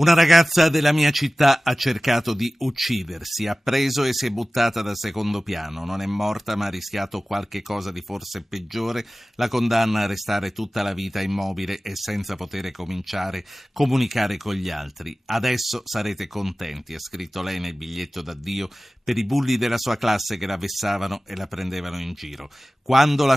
Una ragazza della mia città ha cercato di uccidersi, ha preso e si è buttata dal secondo piano. Non è morta ma ha rischiato qualche cosa di forse peggiore. La condanna a restare tutta la vita immobile e senza poter cominciare a comunicare con gli altri. Adesso sarete contenti, ha scritto lei nel biglietto d'addio per i bulli della sua classe che la vessavano e la prendevano in giro. Quando la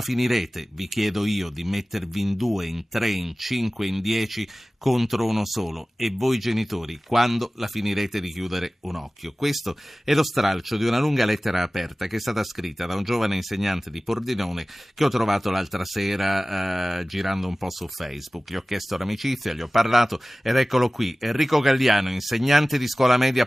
finirete, vi chiedo io di mettervi in due, in tre, in cinque, in dieci contro uno solo e voi genitori quando la finirete di chiudere un occhio. Questo è lo stralcio di una lunga lettera aperta che è stata scritta da un giovane insegnante di Pordenone che ho trovato l'altra sera eh, girando un po' su Facebook. Gli ho chiesto l'amicizia, gli ho parlato ed eccolo qui, Enrico Galliano, insegnante di scuola media a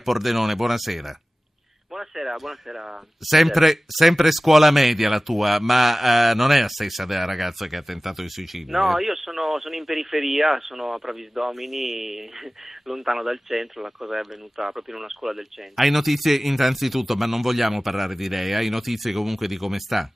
Pordenone. Buonasera. Buonasera, buonasera. Sempre, sempre, scuola media la tua, ma uh, non è la stessa della ragazza che ha tentato il suicidio? No, eh? io sono, sono, in periferia, sono a Pravis Domini, lontano dal centro, la cosa è avvenuta proprio in una scuola del centro. Hai notizie innanzitutto, ma non vogliamo parlare di lei, hai notizie comunque di come sta?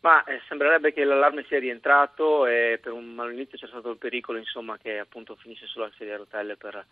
Ma eh, sembrerebbe che l'allarme sia rientrato e per un all'inizio c'è stato il pericolo insomma, che appunto finisse sulla sedia a rotelle per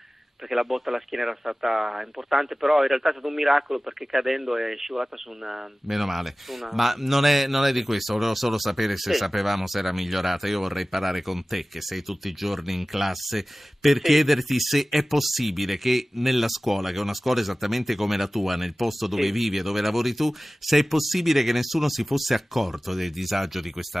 perché la botta alla schiena era stata importante, però in realtà è stato un miracolo perché cadendo è scivolata su una... Meno male, una... ma non è, non è, di questo, volevo solo sapere se sì. sapevamo se era migliorata. Io vorrei parlare con te che sei tutti i giorni in classe per sì. chiederti se è possibile che nella scuola, che è una scuola esattamente come la tua, nel posto dove sì. vivi e dove lavori tu, se è possibile che nessuno si fosse accorto del disagio di questa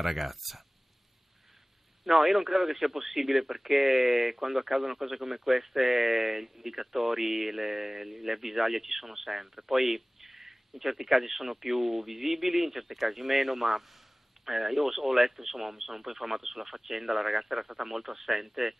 ragazza. No, io non credo che sia possibile perché quando accadono cose come queste gli indicatori, le, le avvisaglie ci sono sempre. Poi in certi casi sono più visibili, in certi casi meno, ma eh, io ho letto, insomma, mi sono un po' informato sulla faccenda, la ragazza era stata molto assente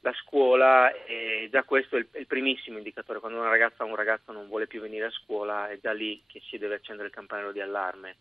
da scuola e già questo è il, è il primissimo indicatore, quando una ragazza o un ragazzo non vuole più venire a scuola è già lì che si deve accendere il campanello di allarme.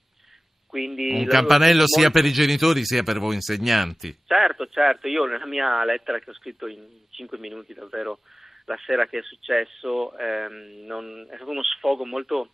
Quindi un campanello molto... sia per i genitori sia per voi insegnanti. Certo, certo, io nella mia lettera che ho scritto in 5 minuti davvero la sera che è successo ehm, non... è stato uno sfogo molto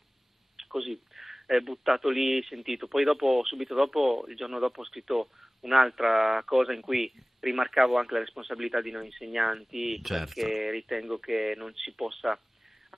così eh, buttato lì, sentito. Poi dopo, subito dopo, il giorno dopo ho scritto un'altra cosa in cui rimarcavo anche la responsabilità di noi insegnanti certo. perché ritengo che non si possa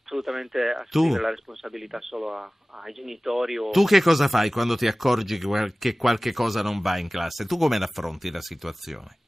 assolutamente assumere la responsabilità solo a, ai genitori. O... Tu che cosa fai quando ti accorgi che qualche cosa non va in classe? Tu come affronti la situazione?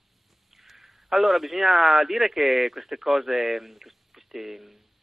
Allora, bisogna dire che queste cose, questi,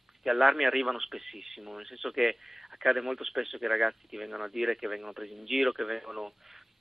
questi allarmi arrivano spessissimo, nel senso che accade molto spesso che i ragazzi ti vengano a dire che vengono presi in giro, che vengono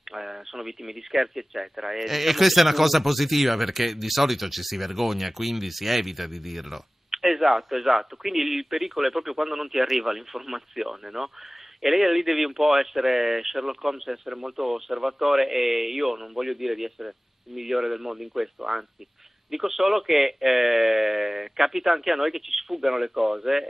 eh, sono vittime di scherzi, eccetera. E, e, diciamo e questa è una cosa positiva perché di solito ci si vergogna, quindi si evita di dirlo. Esatto, esatto. Quindi il pericolo è proprio quando non ti arriva l'informazione, no? E lei lì devi un po' essere Sherlock Holmes, essere molto osservatore e io non voglio dire di essere il migliore del mondo in questo, anzi, dico solo che eh, capita anche a noi che ci sfuggano le cose.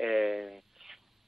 Eh,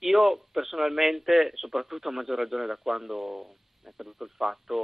io personalmente, soprattutto a maggior ragione da quando è accaduto il fatto,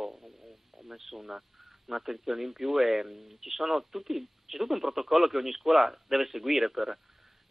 ho messo una, un'attenzione in più e mh, tutti, c'è tutto un protocollo che ogni scuola deve seguire per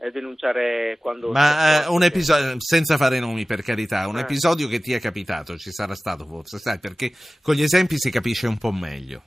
denunciare quando... Ma eh, un episodio, senza fare nomi per carità, un eh. episodio che ti è capitato, ci sarà stato forse, sai, perché con gli esempi si capisce un po' meglio.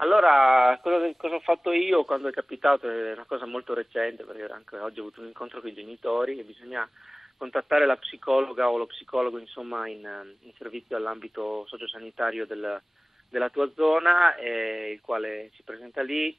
Allora, cosa, cosa, ho fatto io quando è capitato? È una cosa molto recente, perché anche oggi ho avuto un incontro con i genitori e bisogna contattare la psicologa o lo psicologo insomma in, in servizio all'ambito sociosanitario del, della tua zona, eh, il quale si presenta lì,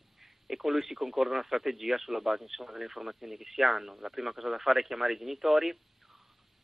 e con lui si concorda una strategia sulla base insomma, delle informazioni che si hanno. La prima cosa da fare è chiamare i genitori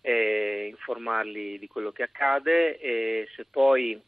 informarli di quello che accade e se poi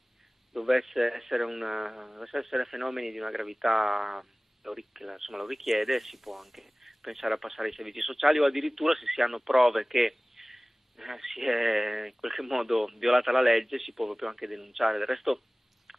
dovesse essere, una, dovesse essere fenomeni di una gravità lo, insomma, lo richiede, si può anche pensare a passare ai servizi sociali o addirittura se si hanno prove che eh, si è in qualche modo violata la legge si può proprio anche denunciare. Del resto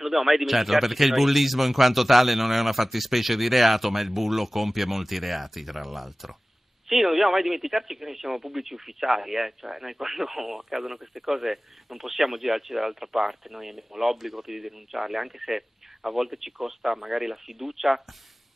dobbiamo mai dimenticare. Certo, perché il bullismo in quanto tale non è una fattispecie di reato, ma il bullo compie molti reati, tra l'altro. Sì, non dobbiamo mai dimenticarci che noi siamo pubblici ufficiali, eh? cioè, noi quando accadono queste cose non possiamo girarci dall'altra parte, noi abbiamo l'obbligo di denunciarle, anche se a volte ci costa magari la fiducia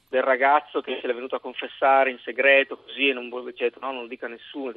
del ragazzo che se l'è venuto a confessare in segreto così e non certo, no, non lo dica a nessuno.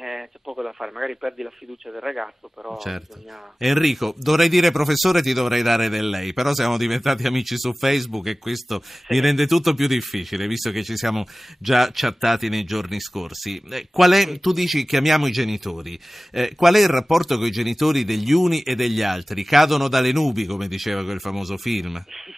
Eh, c'è poco da fare, magari perdi la fiducia del ragazzo, però certo. bisogna... Enrico, dovrei dire professore, ti dovrei dare del lei, però siamo diventati amici su Facebook e questo sì. mi rende tutto più difficile, visto che ci siamo già chattati nei giorni scorsi. Eh, qual è, tu dici chiamiamo i genitori, eh, qual è il rapporto con i genitori degli uni e degli altri? Cadono dalle nubi, come diceva quel famoso film?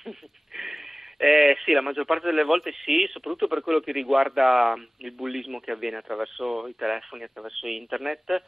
Eh, sì, la maggior parte delle volte sì, soprattutto per quello che riguarda il bullismo che avviene attraverso i telefoni, attraverso internet.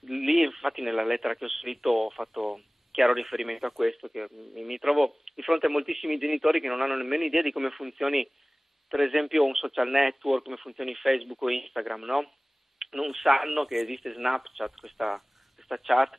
Lì, infatti, nella lettera che ho scritto ho fatto chiaro riferimento a questo, che mi, mi trovo di fronte a moltissimi genitori che non hanno nemmeno idea di come funzioni, per esempio, un social network, come funzioni Facebook o Instagram, no? Non sanno che esiste Snapchat, questa, questa chat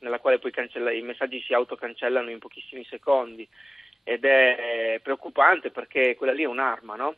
nella quale poi i messaggi si autocancellano in pochissimi secondi ed è preoccupante perché quella lì è un'arma, no?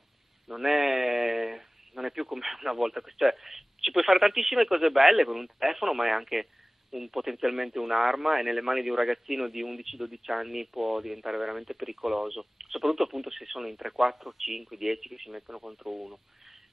Non è, non è più come una volta. Cioè, ci puoi fare tantissime cose belle con un telefono, ma è anche un, potenzialmente un'arma e nelle mani di un ragazzino di 11-12 anni può diventare veramente pericoloso, soprattutto appunto se sono in 3, 4, 5, 10 che si mettono contro uno,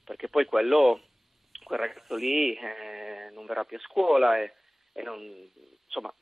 perché poi quello, quel ragazzo lì eh, non verrà più a scuola e, e non, insomma,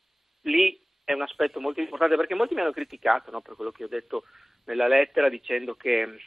lì è un aspetto molto importante perché molti mi hanno criticato no, per quello che ho detto nella lettera dicendo che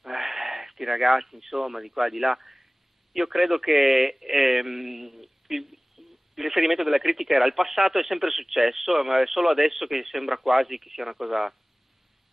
questi eh, ragazzi insomma di qua e di là io credo che ehm, il, il, riferimento della critica era il passato è sempre successo ma è solo adesso che sembra quasi che sia una cosa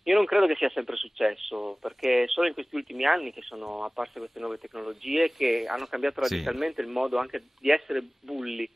io non credo che sia sempre successo perché solo in questi ultimi anni che sono apparse queste nuove tecnologie che hanno cambiato radicalmente sì. il modo anche di essere bulli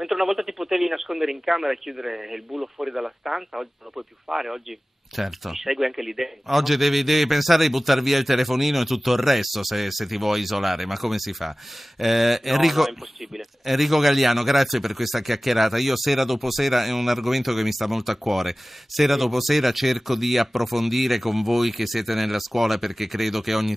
Mentre una volta ti potevi nascondere in camera e chiudere il bullo fuori dalla stanza, oggi non lo puoi più fare, oggi certo. ti segue anche dentro. Oggi no? devi, devi, pensare di buttare via il telefonino e tutto il resto se, se ti vuoi isolare, ma come si fa? Eh, no, Enrico, no, è impossibile. Enrico Gagliano, grazie per questa chiacchierata. Io sera dopo sera è un argomento che mi sta molto a cuore. Sera sì. dopo sera cerco di approfondire con voi che siete nella scuola perché credo che ogni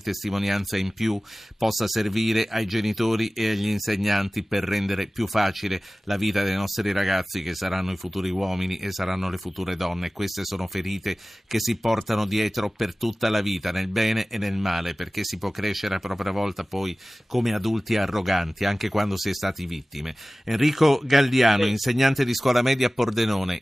testimonianza in più possa servire ai genitori e agli insegnanti per rendere più facile la vita dei nostri ragazzi che saranno i futuri uomini e saranno le future donne. Queste sono ferite che si portano dietro per tutta la vita, nel bene e nel male, perché si può crescere a propria volta poi come adulti arroganti, anche quando si è stati vittime. Enrico Galliano, sì. insegnante di scuola media a Pordenone,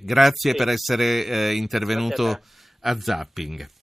grazie sì. per essere eh, intervenuto a Zapping.